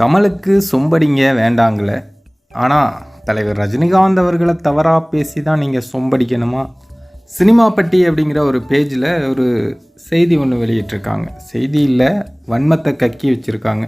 கமலுக்கு சொம்படிங்க வேண்டாங்கள. ஆனால் தலைவர் ரஜினிகாந்த் அவர்களை தவறாக பேசி தான் நீங்கள் சொம்படிக்கணுமா? சினிமா பட்டி அப்படிங்கிற ஒரு பேஜில் ஒரு செய்தி ஒன்று வெளியிட்டிருக்காங்க. செய்தியில் வன்மத்தை கக்கி வச்சுருக்காங்க.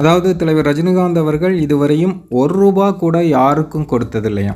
அதாவது தலைவர் ரஜினிகாந்த் அவர்கள் இதுவரையும் ஒரு ரூபா கூட யாருக்கும் கொடுத்ததில்லையா?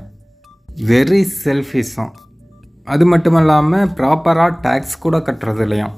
வெரி செல்ஃபிஷாம் அது மட்டும் இல்லாமல் ப்ராப்பராக டேக்ஸ் கூட கட்டுறது இல்லையாம்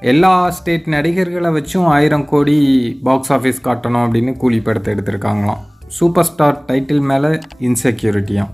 எல்லா ஸ்டேட் நடிகர்களை வச்சும் ஆயிரம் கோடி பாக்ஸ் ஆஃபீஸ் காட்டணும் அப்படின்னு கூலி படத்தை எடுத்திருக்காங்களாம். சூப்பர் ஸ்டார் டைட்டில் மேலே இன்செக்யூரிட்டியாம்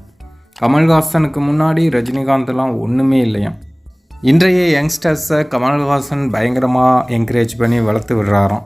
கமல்ஹாசனுக்கு முன்னாடி ரஜினிகாந்த்லாம் ஒன்றுமே இல்லையாம் இன்றைய யங்ஸ்டர்ஸை கமல்ஹாசன் பயங்கரமாக என்கரேஜ் பண்ணி வளர்த்து விடுறாராம்.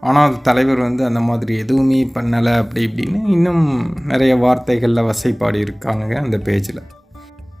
ஆனால் தலைவர் வந்து அந்த மாதிரி எதுவுமே பண்ணலை அப்படி இப்படின்னு இன்னும் நிறைய வார்த்தைகளில் வசைப்பாடி இருக்கானுங்க அந்த பேஜில்.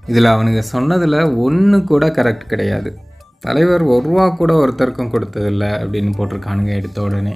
இதில் அவனுங்க சொன்னதில் ஒன்று கூட கரெக்ட் கிடையாது. தலைவர் ஒரு ரூபா கூட ஒருத்தருக்கும் கொடுத்ததில்ல அப்படின்னு போட்டிருக்கானுங்க எடுத்த உடனே.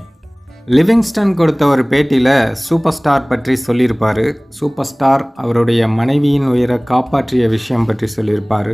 லிவிங்ஸ்டன் கொடுத்த ஒரு பேட்டியில் சூப்பர் ஸ்டார் பற்றி சொல்லியிருப்பார். சூப்பர் ஸ்டார் அவருடைய மனைவியின் உயிரை காப்பாற்றிய விஷயம் பற்றி சொல்லியிருப்பார்.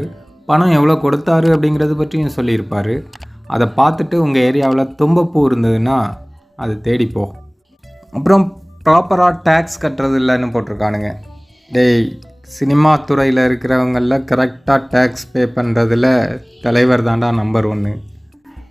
பணம் எவ்வளோ கொடுத்தாரு அப்படிங்கிறது பற்றியும் சொல்லியிருப்பார். அதை பார்த்துட்டு உங்கள் ஏரியாவில் தும்பப்பூ இருந்ததுன்னா அது தேடிப்போ அப்புறம் ப்ராப்பராக டேக்ஸ் கட்டுறது இல்லைன்னு போட்டிருக்கானுங்க. டேய் சினிமா துறையில் இருக்கிறவங்களில் கரெக்டாக டேக்ஸ் பே பண்ணுறதுல தலைவர் தாண்டா நம்பர் ஒன்று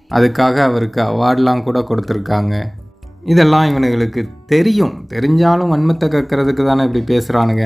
அதுக்காக அவருக்கு அவார்ட்லாம் கூட கொடுத்துருக்காங்க. இதெல்லாம் இவனுங்களுக்கு தெரியும். தெரிஞ்சாலும் வன்மத்தை கற்கிறதுக்கு தானே இப்படி பேசுகிறானுங்க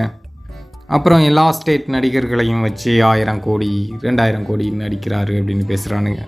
அப்புறம் எல்லா ஸ்டேட் நடிகர்களையும் வச்சு ஆயிரம் கோடி ரெண்டாயிரம் கோடி நடிக்கிறாரு அப்படின்னு பேசுகிறானுங்க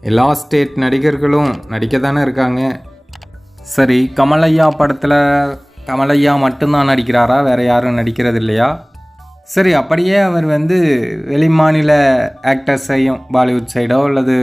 எல்லா ஸ்டேட் நடிகர்களும் நடிக்க தானே இருக்காங்க. சரி கமலையா படத்தில் கமலையா மட்டும்தான் நடிக்கிறாரா? வேறு யாரும் நடிக்கிறது இல்லையா சரி அப்படியே அவர் வந்து வெளிமாநில ஆக்டர்ஸையும் பாலிவுட் சைடோ அல்லது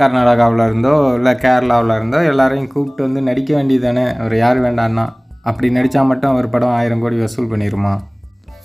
கர்நாடகாவில் இருந்தோ இல்லை கேரளாவில் இருந்தோ எல்லாரையும் கூப்பிட்டு வந்து நடிக்க வேண்டியது தானே அவர் யார் வேண்டான்னா? அப்படி நடித்தா மட்டும் அவர் படம் ஆயிரம் கோடி வசூல் பண்ணிடுமா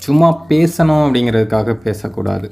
சும்மா பேசணும் அப்படிங்கிறதுக்காக பேசக்கூடாது.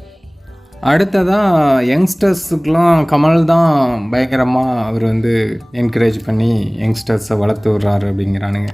அடுத்ததாக யங்ஸ்டர்ஸுக்கெலாம் கமல் தான் பயங்கரமாக அவர் வந்து என்கரேஜ் பண்ணி யங்ஸ்டர்ஸை வளர்த்து விட்றாரு அப்படிங்கிறானுங்க.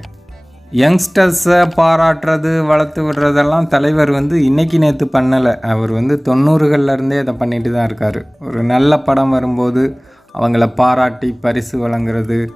யங்ஸ்டர்ஸை பாராட்டுறது வளர்த்து விடுறதெல்லாம் தலைவர் வந்து இன்னைக்கு நேற்று பண்ணலை. அவர் வந்து தொண்ணூறுகள்லேருந்தே அதை பண்ணிட்டு தான் இருக்கார். ஒரு நல்ல படம் வரும்போது அவங்கள பாராட்டி பரிசு வழங்குறது.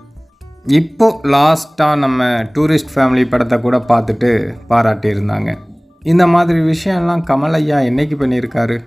இப்போ லாஸ்ட்டாக நம்ம டூரிஸ்ட் ஃபேமிலி படத்தை கூட பார்த்துட்டு பாராட்டியிருந்தாங்க இந்த மாதிரி விஷயம்லாம் கமலையா என்றைக்கு என்னைக்கு பண்ணியிருக்காரு?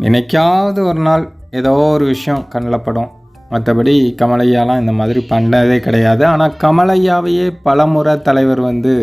என்னைக்காவது ஒரு நாள் ஏதோ ஒரு விஷயம் கண்ணில் படம். மற்றபடி கமலையாலாம் இந்த மாதிரி பண்ணதே கிடையாது. ஆனால் கமலையாவையே பலமுறை தலைவர் வந்து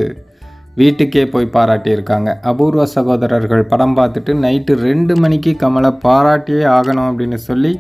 வீட்டுக்கே போய் பாராட்டியிருக்காங்க. அபூர்வ சகோதரர்கள் படம் பார்த்துட்டு நைட்டு ரெண்டு மணிக்கு கமலை பாராட்டியே ஆகணும் அப்படின்னு சொல்லி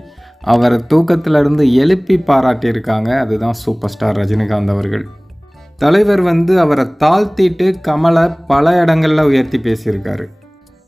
அவரை தூக்கத்திலிருந்து எழுப்பி பாராட்டியிருக்காங்க. அதுதான் சூப்பர் ஸ்டார் ரஜினிகாந்த் அவர்கள். தலைவர் வந்து அவரை தாழ்த்திட்டு கமலை பல இடங்களில் உயர்த்தி பேசியிருக்காரு.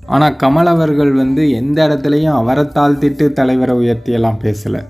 ஆனால் கமல் அவர்கள் வந்து எந்த இடத்துலையும் அவரை தாழ்த்திட்டு தலைவரை உயர்த்தியெல்லாம் பேசலை.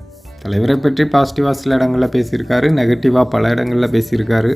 தலைவரை பற்றி பாசிட்டிவாக சில இடங்களில் பேசியிருக்காரு நெகட்டிவாக பல இடங்களில் பேசியிருக்காரு.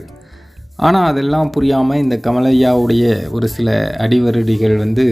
ஆனால் அதெல்லாம் புரியாமல் இந்த கமலையாவுடைய ஒரு சில அடிவருடிகள் வந்து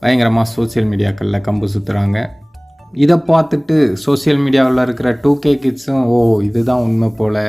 பயங்கரமாக சோசியல் மீடியாக்களில் கம்பு சுற்றுறாங்க இதை பார்த்துட்டு சோசியல் மீடியாவில் இருக்கிற டூ கே கிட்ஸும் ஓ இதுதான் உண்மை போல்.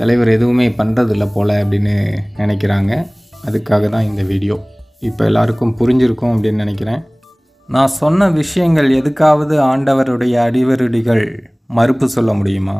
தலைவர் எதுவுமே பண்ணுறதில்ல போல் அப்படின்னு நினைக்கிறாங்க. அதுக்காக தான் இந்த வீடியோ இப்போ எல்லாருக்கும் புரிஞ்சிருக்கும் அப்படின்னு நினைக்கிறேன். நான் சொன்ன விஷயங்கள் எதுக்காவது ஆண்டவருடைய அடிவருடிகள் மறுப்பு சொல்ல முடியுமா?